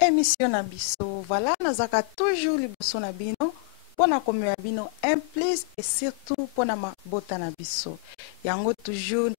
na émission na biso. Voilà nazalaka toujours liboso na bino mpona komema bino un plus et surtout mpona mabota na biso. Yango toujours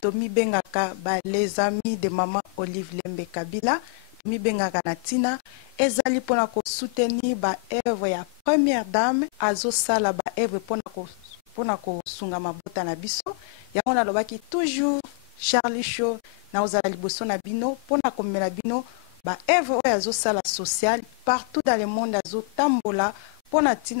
tomibengaka ba les amis de mama olive lembe kabila tomibengaka na ntina ezali mpona kosoutenir baevre ya première dame azosala baevre mpona kosunga mabota na biso. Yango nalobaki toujours charlie show naozala liboso na bino mpona komela bino baevre oyo azosala social partout dans le monde azotambola mpona ntina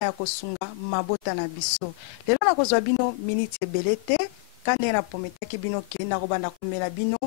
ya kosunga mabota na biso. Lelo nakozwa bino miniti ebele te ka ndenge naprometaki bino ke nakobanda komela bino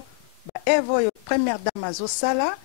baevre oyo première dame azosala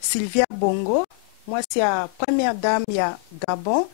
sylvia bongo mwasi ya première dame ya gabon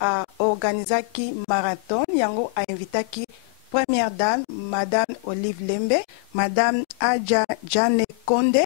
aorganizaki marathon yango ainvitaki première dame madame olive lembe madame aja jane konde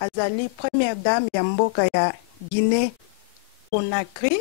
azali première dame ya mboka ya guinée conakry.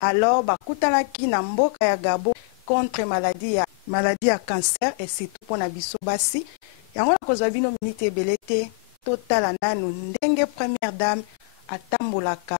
Alors bakutanaki na mboka ya gabon contre maladie ya, maladie ya cancer et surtout mpona biso basi. Yango nakozwa bino miniti ebele te totala nanu ndenge première dame atambolaka.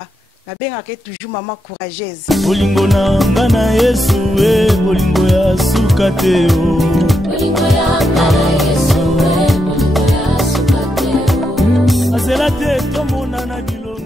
Nabengaka ye toujours mama courageuse. Bolingo na nga na yesu e bolingo ya suka te o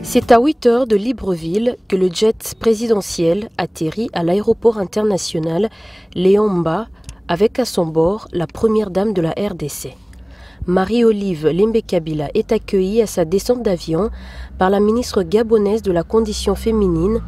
C'est à 8 heures de Libreville que le jet présidentiel atterrit à l'aéroport international Léon Mba avec à son bord la première dame de la RDC. Marie-Olive Lembe Kabila est accueillie à sa descente d'avion par la ministre gabonaise de la condition féminine,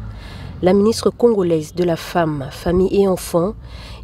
la ministre congolaise de la femme, famille et enfants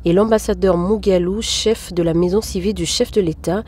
et l'ambassadeur Mugalou, chef de la maison civile du chef de l'État,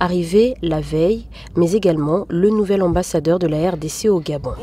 arrivé la veille, mais également le nouvel ambassadeur de la RDC au Gabon.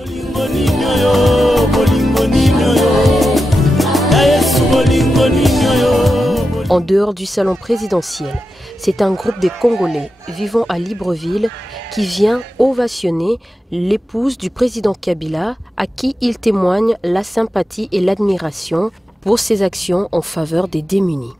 En dehors du salon présidentiel, c'est un groupe des Congolais vivant à Libreville qui vient ovationner l'épouse du président Kabila à qui il témoigne la sympathie et l'admiration pour ses actions en faveur des démunis.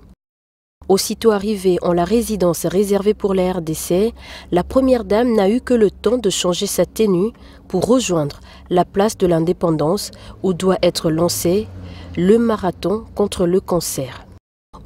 Aussitôt arrivée en la résidence réservée pour la RDC, la première dame n'a eu que le temps de changer sa tenue pour rejoindre la place de l'indépendance où doit être lancé le marathon contre le cancer.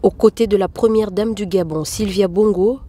Aux côtés de la première dame du Gabon, Sylvia Bongo,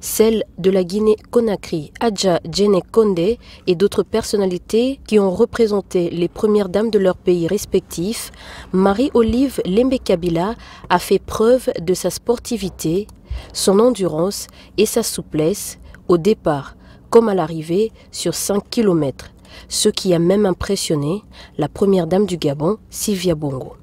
celle de la Guinée-Conakry, Adja Djene Konde et d'autres personnalités qui ont représenté les premières dames de leurs pays respectifs, Marie-Olive Lembe Kabila a fait preuve de sa sportivité, son endurance et sa souplesse au départ comme à l'arrivée sur 5 km, ce qui a même impressionné la première dame du Gabon, Sylvia Bongo.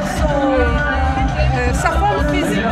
Son, euh, sa forme physique.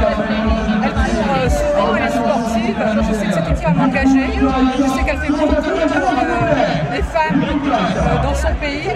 Elle court euh, souvent, elle est sportive. Je sais que c'est une femme engagée. Je sais qu'elle fait beaucoup pour euh, les femmes euh, dans son pays.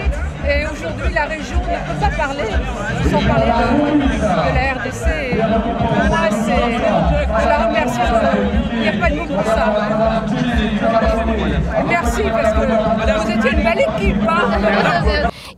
Et aujourd'hui, la région ne peut pas parler sans parler de, la RDC. Et pour moi, je la remercie. Il n'y a pas de mots pour ça. Merci parce que vous étiez une belle équipe. Hein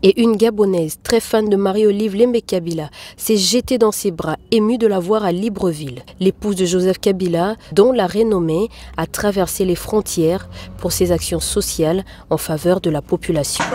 Et une Gabonaise très fan de Marie-Olive Lembe Kabila s'est jetée dans ses bras, émue de la voir à Libreville. L'épouse de Joseph Kabila, dont la renommée a traversé les frontières pour ses actions sociales en faveur de la population.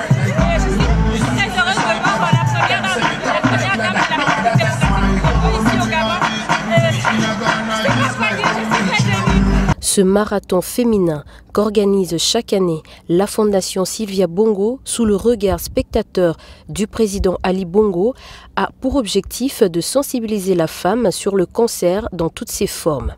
Ce marathon féminin qu'organise chaque année la Fondation Sylvia Bongo sous le regard spectateur du président Ali Bongo a pour objectif de sensibiliser la femme sur le cancer dans toutes ses formes.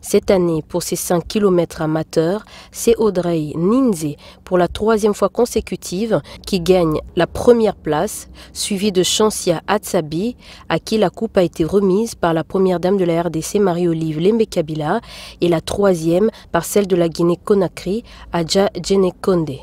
Cette année, pour ses 5 km amateurs, c'est Audrey Ninze, pour la troisième fois consécutive, qui gagne la première place, suivie de Chancia Atsabi, à qui la coupe a été remise par la première dame de la RDC, Marie-Olive Lembe Kabila, et la troisième par celle de la Guinée-Conakry, Adja Djene Konde.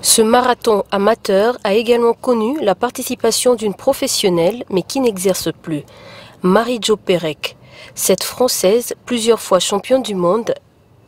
Ce marathon amateur a également connu la participation d'une professionnelle, mais qui n'exerce plus, Marie-Jo Perec. Cette Française, plusieurs fois championne du monde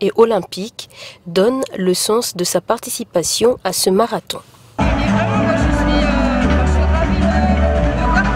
et olympique, donne le sens de sa participation à ce marathon. Et vraiment, moi, je suis, euh, je suis ravie de, de voir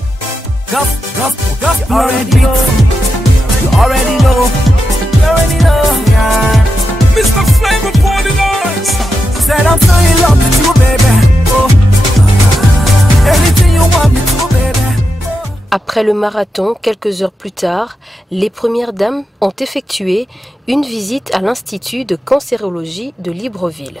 Après le marathon, quelques heures plus tard, les premières dames ont effectué une visite à l'Institut de cancérologie de Libreville.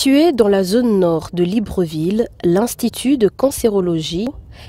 Situé dans la zone nord de Libreville, l'Institut de cancérologie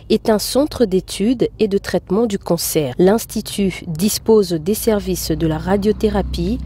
est un centre d'études et de traitement du cancer. L'Institut dispose des services de la radiothérapie,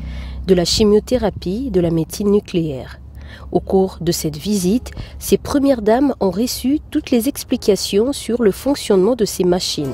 de la chimiothérapie, de la médecine nucléaire. Au cours de cette visite, ces premières dames ont reçu toutes les explications sur le fonctionnement de ces machines.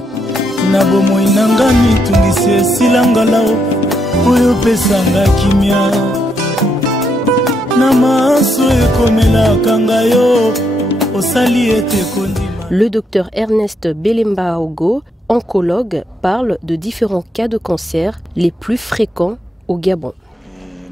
Le docteur Ernest Belembaogo, oncologue, parle de différents cas de cancer les plus fréquents au Gabon.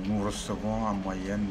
nous recevons en moyenne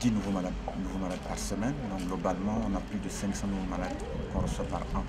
10 nouveaux malades, nouveaux malades par semaine. Donc globalement, on a plus de 500 nouveaux malades qu'on reçoit par an.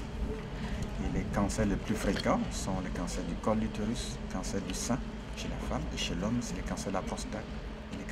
Et les cancers les plus fréquents sont les cancers du col l'utérus, le cancer du sein chez la femme et chez l'homme, c'est les cancers de la prostate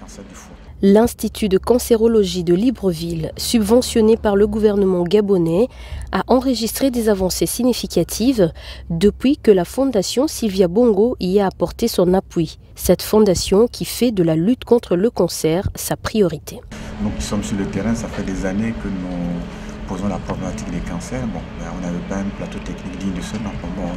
du foie. L'Institut de cancérologie de Libreville, subventionné par le gouvernement gabonais, a enregistré des avancées significatives depuis que la fondation Sylvia Bongo y a apporté son appui. Cette fondation qui fait de la lutte contre le cancer sa priorité. Nous qui sommes sur le terrain, ça fait des années que nous posons la problématique des cancers. Bon, ben, on n'avait pas un plateau technique digne de ce nom. Bon,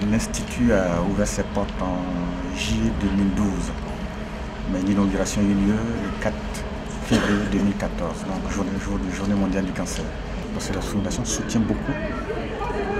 L'Institut a ouvert ses portes en juillet 2012. Mais l'inauguration a eu lieu le 4 février 2014, donc journée, jour, journée mondiale du cancer. Parce que la fondation soutient beaucoup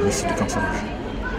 l'Institut de cancérologie,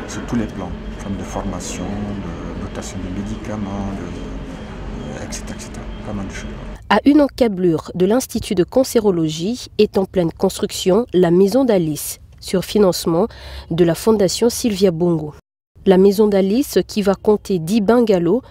sur tous les plans, comme de formation, de dotation de médicaments, de, euh, etc., etc. Pas mal de choses. À une encablure de l'Institut de cancérologie est en pleine construction la Maison d'Alice, sur financement de la Fondation Sylvia Bongo. La Maison d'Alice, qui va compter 10 bungalows,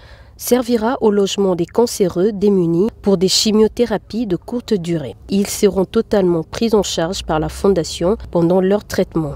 servira au logement des cancéreux démunis pour des chimiothérapies de courte durée. Ils seront totalement pris en charge par la Fondation pendant leur traitement.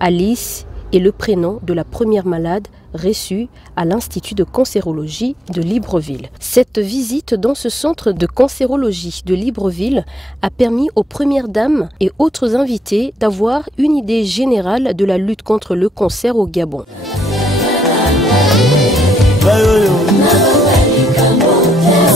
Alice est le prénom de la première malade reçue à l'Institut de cancérologie de Libreville. Cette visite dans ce centre de cancérologie de Libreville a permis aux premières dames et autres invités d'avoir une idée générale de la lutte contre le cancer au Gabon.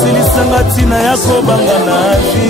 Silisanga ntina ya kobanga na vi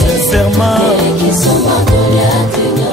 sincèrement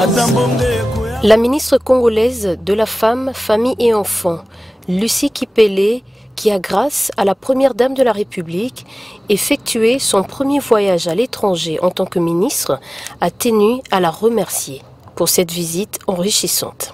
ata mbonge ekoya La ministre congolaise de la Femme, Famille et Enfants, Lucie Kipele, qui a, grâce à la première dame de la République, effectué son premier voyage à l'étranger en tant que ministre, a tenu à la remercier pour cette visite enrichissante.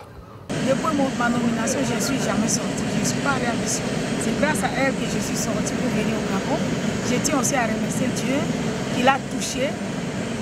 Depuis ma nomination, je ne suis jamais sortie. C'est grâce à elle que je suis sortie pour venir au Gabon. Je tiens aussi à remercier Dieu qui l'a touchée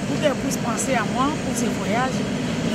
pour qu'elle puisse penser à moi pour ce voyage.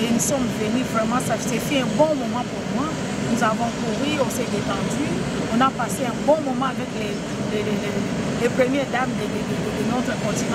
Et nous sommes venus vraiment, ça s'est fait un bon moment pour moi. Nous avons couru, on s'est détendu. On a passé un bon moment avec les-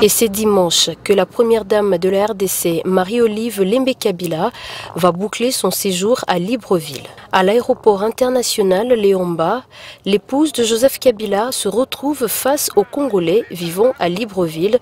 Et c'est dimanche que la première dame de la RDC, Marie-Olive Lembe Kabila, va boucler son séjour à Libreville. À l'aéroport international Léomba, l'épouse de Joseph Kabila se retrouve face aux Congolais vivant à Libreville,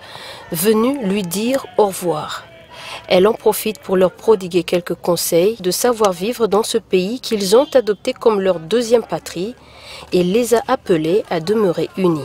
venus lui dire au revoir. Elle en profite pour leur prodiguer quelques conseils de savoir-vivre dans ce pays qu'ils ont adopté comme leur deuxième patrie et les a appelés à demeurer unis.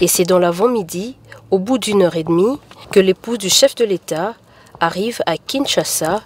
Et c'est dans l'avant-midi, au bout d'une heure et demie, que l'épouse du chef de l'État arrive à Kinshasa,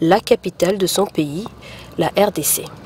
la capitale de son pays, la RDC.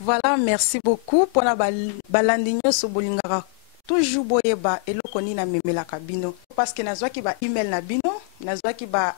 Voilà merci beaucoup. Mpona bal- balandi nyonso bolingaka toujours boyeba eloko nini namemelaka bino. Parce que nazwaki ba email na bino nazwaki ba,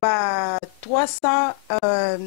ba 300 euh,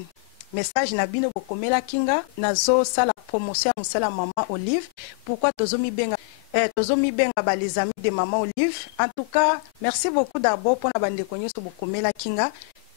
message na bino bokomelaki nga nazosala promotion ya mosala mama olive. Pourquoi tozomibenga eh, tozomibenga ba les amis de mama olive? En tout cas merci beaucoup d'abord mpona bandeko nyonso bokomelaki nga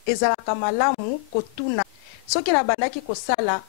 ezalaka malamu kotuna. Soki nabandaki kosala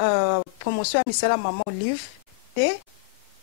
uh, promotion ya misala mama olive te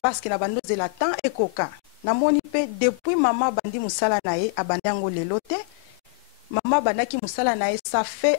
parce que na bandi ozela temps ekoka namoni mpe depuis mama abandi mosala na ye abandi yango lelo te mama abandaki mosala na ye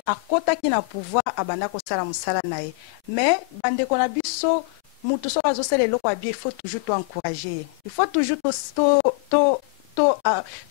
akɔtaki na pouvoir abanda kosala mosala na ye. Mais bandeko na biso mutu soki azosala eloko ya bien il faut toujours to encourage ye il faut toujours to, to, to,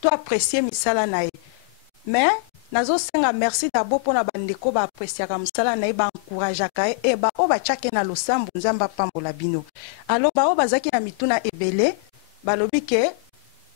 to, uh, misala na ye. Mais nazosenga merci d'abord mpona bandeko baapresiaka mosala na ye baencourageaka ye. E baoyo batiaki na losambo nzambe apambola bino. Alo baoyo bazalaki na mituna ebele balobi ke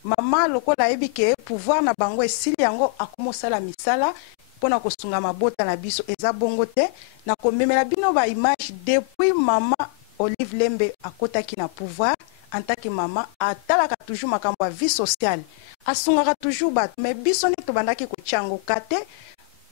mama lokola ayebi ke pouvoir na bango esili yango akoma osala misala mpona kosunga mabota na biso. Eza bongo te. Nakomemela bino baimage depuis mama olive lembe akotaki na pouvoir en tant que mama atalaka toujours makambo ya vie sociale. Asungaka toujours bato. Mais biso nde tobandaki kotia yango ka te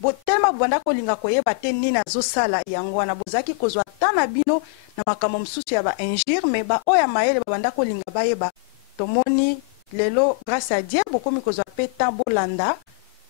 botelema bobanda kolinga koyeba te nini azosala yango wana. Bozalaki kozwa ta na bino na makambo mosusu ya baingire mais baoyo ya mayele babanda kolinga bayeba. Tomoni lelo grâce à dieu bokomi kozwa mpe ta bolanda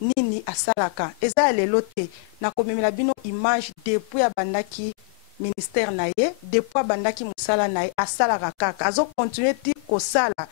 nini asalaka. Eza ya lelo te. Nakomemela bino image depuis abandaki ministère na ye depuis abandaki mosala na ye asalaka kaka. Azokontinue ti kosala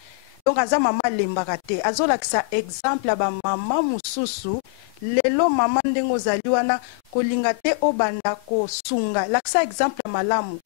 donc aza mama alembaka te. Azolakisa exemple ya bamama mosusu. Lelo mama ndenge ozali wana kolinga te obanda kosunga. Lakisa exemple ya malamu.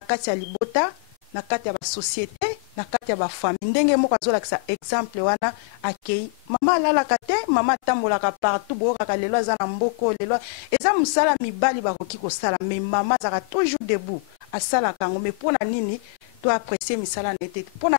Na kati ya libota na kati ya basosiete na kati ya bafamille ndenge moko azolakisa exemple wana akei. Mama alalaka te mama atambolaka partout. Boyokaka lelo aza na mboko lelo. Eza mosala mibali bakoki kosala mais mama azalaka toujours debout. Asalaka yango. Mais mpo na nini to apprécie misala na ye te mpo na